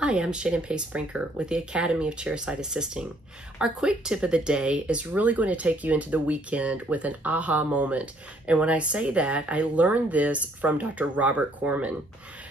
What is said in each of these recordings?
Hi, I'm Shannon Pace Brinker with the Academy of Chairside Assisting. Our quick tip of the day is really going to take you into the weekend with an aha moment. And when I say that, I learned this from Dr. Robert Korman.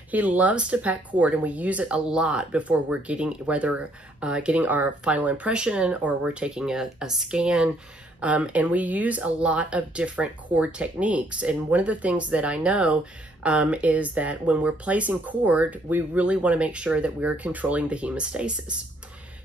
He loves to pack cord, and we use it a lot before we're getting whether uh, getting our final impression or we're taking a, a scan. Um, and we use a lot of different cord techniques. And one of the things that I know um, is that when we're placing cord, we really want to make sure that we're controlling the hemostasis.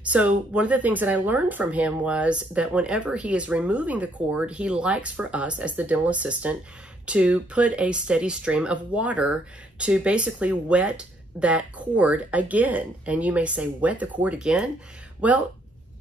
So one of the things that I learned from him was that whenever he is removing the cord, he likes for us as the dental assistant to put a steady stream of water to basically wet that cord again. And you may say, wet the cord again? Well,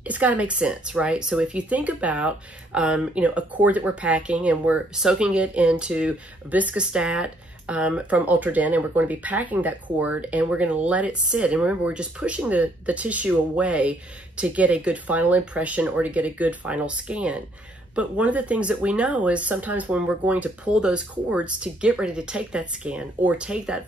it's got to make sense, right? So if you think about, um, you know, a cord that we're packing and we're soaking it into Viscostat, um, from Ultradent and we're going to be packing that cord and we're going to let it sit. And remember, we're just pushing the, the tissue away to get a good final impression or to get a good final scan. But one of the things that we know is sometimes when we're going to pull those cords to get ready to take that scan or take that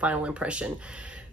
final impression,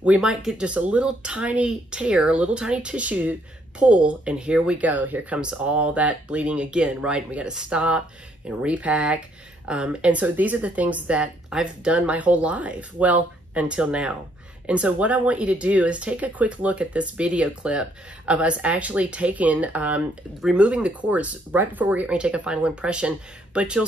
we might get just a little tiny tear, a little tiny tissue pull, and here we go. Here comes all that bleeding again, right? We got to stop and repack. Um, and so these are the things that I've done my whole life. Well, until now. And so what I want you to do is take a quick look at this video clip of us actually taking, um, removing the cords right before we're getting ready to take a final impression. But you'll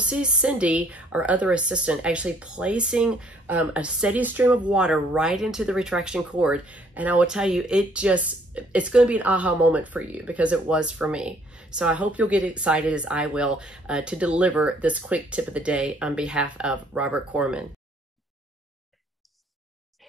see Cindy, our other assistant, actually placing um, a steady stream of water right into the retraction cord. And I will tell you, it just, it's going to be an aha moment for you because it was for me. So I hope you'll get excited as I will uh, to deliver this quick tip of the day on behalf of Robert Korman.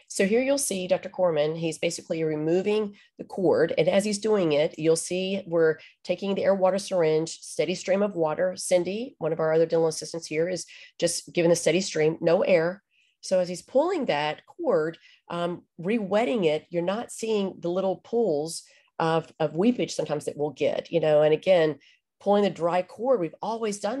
So here you'll see Dr. Korman, he's basically removing the cord. And as he's doing it, you'll see we're taking the air water syringe, steady stream of water. Cindy, one of our other dental assistants here, is just giving a steady stream, no air. So as he's pulling that cord, um, re-wetting it, you're not seeing the little pulls of, of weepage sometimes that we'll get, you know, and again, pulling the dry cord, we've always done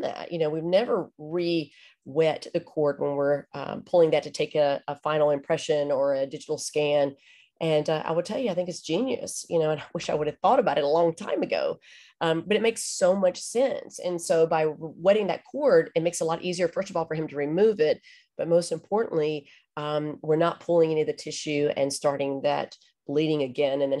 that. You know, we've never re wet the cord when we're um, pulling that to take a, a, final impression or a digital scan. And uh, I would tell you, I think it's genius, you know, and I wish I would have thought about it a long time ago. Um, but it makes so much sense. And so by wetting that cord, it makes it a lot easier, first of all, for him to remove it. But most importantly, um, we're not pulling any of the tissue and starting that bleeding again and then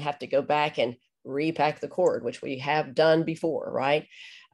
have to go back and repack the cord, which we have done before, right?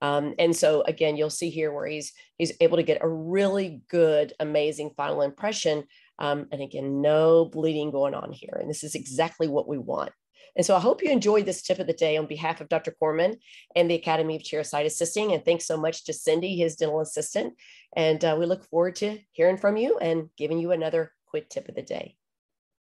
Um, and so again, you'll see here where he's he's able to get a really good, amazing final impression. Um, and again, no bleeding going on here. And this is exactly what we want. And so I hope you enjoyed this tip of the day on behalf of Dr. Korman and the Academy of Chairside Assisting. And thanks so much to Cindy, his dental assistant. And uh, we look forward to hearing from you and giving you another quick tip of the day.